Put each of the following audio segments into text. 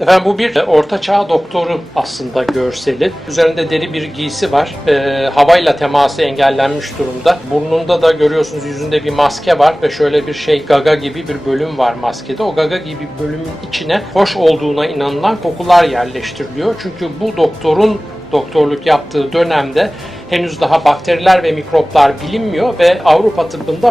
Efendim bu bir orta çağ doktoru aslında görseli. Üzerinde deri bir giysi var. Ee, havayla teması engellenmiş durumda. Burnunda da görüyorsunuz yüzünde bir maske var ve şöyle bir şey gaga gibi bir bölüm var maskede. O gaga gibi bölümün içine hoş olduğuna inanılan kokular yerleştiriliyor. Çünkü bu doktorun doktorluk yaptığı dönemde henüz daha bakteriler ve mikroplar bilinmiyor ve Avrupa tıbbında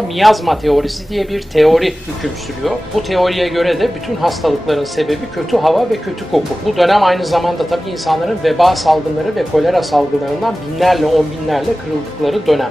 miyazma teorisi diye bir teori hüküm sürüyor. Bu teoriye göre de bütün hastalıkların sebebi kötü hava ve kötü koku. Bu dönem aynı zamanda tabii insanların veba salgınları ve kolera salgınlarından binlerle on binlerle kırıldıkları dönem.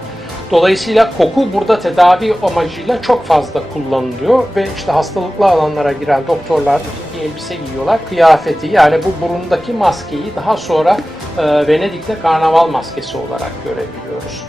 Dolayısıyla koku burada tedavi amacıyla çok fazla kullanılıyor ve işte hastalıklı alanlara giren doktorlar bir elbise giyiyorlar. Kıyafeti yani bu burundaki maskeyi daha sonra e, Venedik'te karnaval maskesi olarak görebiliyoruz.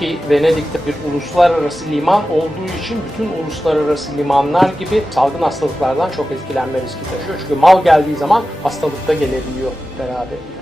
Ki Venedik'te bir uluslararası liman olduğu için bütün uluslararası limanlar gibi salgın hastalıklardan çok etkilenme riski taşıyor. Çünkü mal geldiği zaman hastalık da gelebiliyor beraberinde.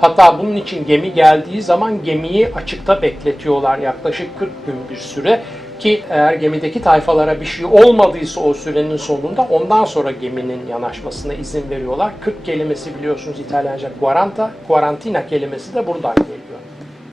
Hatta bunun için gemi geldiği zaman gemiyi açıkta bekletiyorlar yaklaşık 40 gün bir süre ki eğer gemideki tayfalara bir şey olmadıysa o sürenin sonunda ondan sonra geminin yanaşmasına izin veriyorlar. 40 kelimesi biliyorsunuz İtalyanca quaranta, quarantina kelimesi de buradan geliyor.